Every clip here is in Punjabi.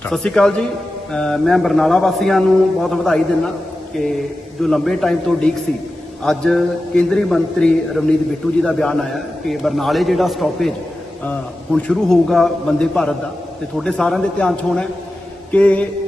ਸਤਿ ਸ਼੍ਰੀ ਅਕਾਲ ਜੀ। ਮੈਂ ਬਰਨਾਲਾ ਵਾਸੀਆਂ ਨੂੰ ਬਹੁਤ ਵਧਾਈ ਦਿੰਦਾ ਕਿ ਜੋ ਲੰਬੇ ਟਾਈਮ ਤੋਂ ਡੀਕ ਸੀ, ਅੱਜ ਕੇਂਦਰੀ ਮੰਤਰੀ ਰਵਨੀਤ ਬਿੱਟੂ ਜੀ ਦਾ ਬਿਆਨ ਆਇਆ ਕਿ ਬਰਨਾਲੇ ਜਿਹੜਾ ਸਟਾਪੇਜ ਹੁਣ ਸ਼ੁਰੂ ਹੋਊਗਾ ਬੰਦੇ ਭਾਰਤ ਦਾ। ਤੇ ਤੁਹਾਡੇ ਸਾਰਿਆਂ ਦੇ ਧਿਆਨ 'ਚ ਹੋਣਾ ਕਿ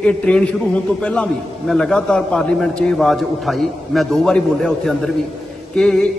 ਇਹ ਟ੍ਰੇਨ ਸ਼ੁਰੂ ਹੋਣ ਤੋਂ ਪਹਿਲਾਂ ਵੀ ਮੈਂ ਲਗਾਤਾਰ ਪਾਰਲੀਮੈਂਟ 'ਚ ਇਹ ਆਵਾਜ਼ ਉਠਾਈ, ਮੈਂ ਦੋ ਵਾਰੀ ਬੋਲਿਆ ਉੱਥੇ ਅੰਦਰ ਵੀ ਕਿ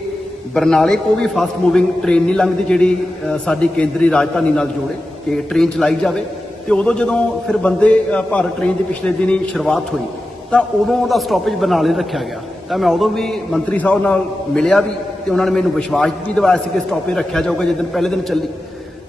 ਬਰਨਾਲੇ ਕੋ ਵੀ ਫਾਸਟ ਮੂਵਿੰਗ ਟ੍ਰੇਨ ਨਹੀਂ ਲੰਘਦੀ ਜਿਹੜੀ ਸਾਡੀ ਕੇਂਦਰੀ ਰਾਜਧਾਨੀ ਨਾਲ ਜੋੜੇ, ਕਿ ਟ੍ਰੇਨ ਚਲਾਈ ਜਾਵੇ। ਤੇ ਉਦੋਂ ਜਦੋਂ ਫਿਰ ਬੰਦੇ ਭਾਰਤ ਟ੍ਰੇਨ ਦੀ ਪਿਛਲੇ ਦਿਨੀ ਸ਼ੁਰੂਆਤ ਹੋਈ, ਤਾਂ ਉਦੋਂ ਉਹਦਾ ਸਟਾਪੇਜ ਬਰਨਾਲੇ ਰੱਖਿਆ ਗਿਆ। ਤਾਂ ਮੈਂ ਉਦੋਂ ਵੀ ਮੰਤਰੀ ਸਾਹਿਬ ਨਾਲ ਮਿਲਿਆ ਵੀ ਤੇ ਉਹਨਾਂ ਨੇ ਮੈਨੂੰ ਵਿਸ਼ਵਾਸ ਵੀ ਦਿਵਾਇਆ ਸੀ ਕਿ ਸਟਾਪੇਜ ਰੱਖਿਆ ਜਾਊਗਾ ਜਿਸ ਦਿਨ ਪਹਿਲੇ ਦਿਨ ਚੱਲੀ।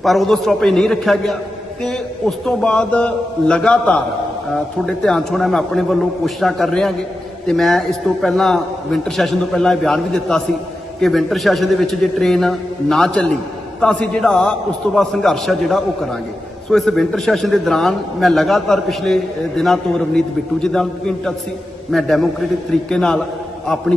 ਪਰ ਉਦੋਂ ਸਟਾਪੇਜ ਨਹੀਂ ਰੱਖਿਆ ਗਿਆ ਤੇ ਉਸ ਤੋਂ ਬਾਅਦ ਲਗਾਤਾਰ ਤੁਹਾਡੇ ਧਿਆਨ 'ਚ ਹੋਣਾ, ਮੈਂ ਆਪਣੇ ਵੱਲੋਂ ਕੋਸ਼ਿਸ਼ਾਂ ਕਰ ਰਿਹਾਂਗੇ ਤੇ ਮੈਂ ਇਸ ਤੋਂ ਪਹਿਲਾਂ ਵਿੰਟਰ ਸੈਸ਼ਨ ਤੋਂ ਪਹਿਲਾਂ ਇਹ ਬਿਆਨ ਵੀ ਦਿੱਤਾ ਸੀ ਕਿ ਵਿੰਟਰ ਸੈਸ਼ਨ ਦੇ ਵਿੱਚ ਜੇ ਟ੍ਰੇਨ ਨਾ ਚੱਲੀ, ਤਾਂ ਅਸੀਂ ਜਿਹੜਾ ਉਸ ਤੋਂ ਬਾਅਦ ਸੰਘਰਸ਼ ਆ ਜਿਹੜਾ ਉਹ ਕਰਾਂਗੇ। ਸੋ ਇਸ ਵਿੰਟਰ ਸੈਸ਼ਨ ਦੇ ਦੌਰਾਨ ਮੈਂ ਲਗਾਤਾਰ ਪਿਛਲੇ ਦਿਨਾਂ ਤੋਂ ਰਵਨੀਤ ਬਿੱਟੂ ਜੀ ਨਾਲ ਵੀ ਇਨ ਟੱਚ ਸੀ। ਮੈਂ ਡੈਮੋਕ੍ਰੈਟਿਕ ਤਰੀਕੇ ਨਾਲ ਆਪਣੀ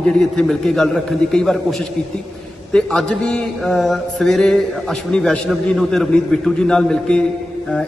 ਜਿਹੜੀ ਇੱਥੇ ਮਿਲ ਕੇ ਗੱਲ ਰੱਖਣ ਦੀ ਕਈ ਵਾਰ ਕੋਸ਼ਿਸ਼ ਕੀਤੀ। ਤੇ ਅੱਜ ਵੀ ਸਵੇਰੇ ਅਸ਼ਵਨੀ ਵੈਸ਼ਨਵ ਜੀ ਨੂੰ ਤੇ ਰਵਨੀਤ ਬਿੱਟੂ ਜੀ ਨਾਲ ਮਿਲ ਕੇ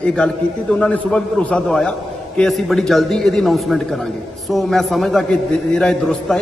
ਇਹ ਗੱਲ ਕੀਤੀ ਤੇ ਉਹਨਾਂ ਨੇ ਸਵੇਰ ਵੀ ਭਰੋਸਾ ਦਵਾਇਆ ਕਿ ਅਸੀਂ ਬੜੀ ਜਲਦੀ ਇਹਦੀ ਅਨਾਉਂਸਮੈਂਟ ਕਰਾਂਗੇ। ਸੋ ਮੈਂ ਸਮਝਦਾ ਕਿ ਜਿਹੜਾ ਇਹ ਦਰੁਸਤ ਹੈ।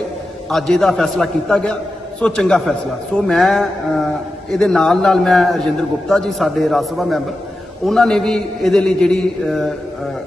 ਅੱਜ ਇਹਦਾ ਫੈਸਲਾ ਕੀਤਾ ਗਿਆ। ਸੋ ਚੰਗਾ ਫੈਸਲਾ। ਸੋ ਮੈਂ ਇਹਦੇ ਨਾਲ ਨਾਲ ਮੈਂ ਰਜਿੰਦਰ ਗੁਪਤਾ ਜੀ, ਸਾਡੇ ਰਾਜ ਸਭਾ ਮੈਂਬਰ ਉਹਨਾਂ ਨੇ ਵੀ ਇਹਦੇ ਲਈ ਜਿਹੜੀ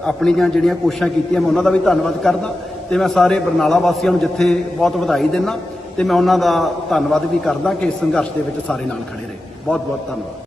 ਆਪਣੀਆਂ ਜਿਹੜੀਆਂ ਕੋਸ਼ਿਸ਼ਾਂ ਕੀਤੀਆਂ, ਮੈਂ ਉਹਨਾਂ ਦਾ ਵੀ ਧੰਨਵਾਦ ਕਰਦਾ ਤੇ ਮੈਂ ਸਾਰੇ ਬਰਨਾਲਾ ਵਾਸੀਆਂ ਨੂੰ ਜਿੱਥੇ ਬਹੁਤ ਵਧਾਈ ਦਿੰਦਾ ਤੇ ਮੈਂ ਉਹਨਾਂ ਦਾ ਧੰਨਵਾਦ ਵੀ ਕਰਦਾ ਕਿ ਇਸ ਸੰਘਰਸ਼ ਦੇ ਵਿੱਚ ਸਾਰੇ ਨਾਲ ਖੜੇ ਰਹੇ। ਬਹੁਤ ਬਹੁਤ ਧੰਨਵਾਦ।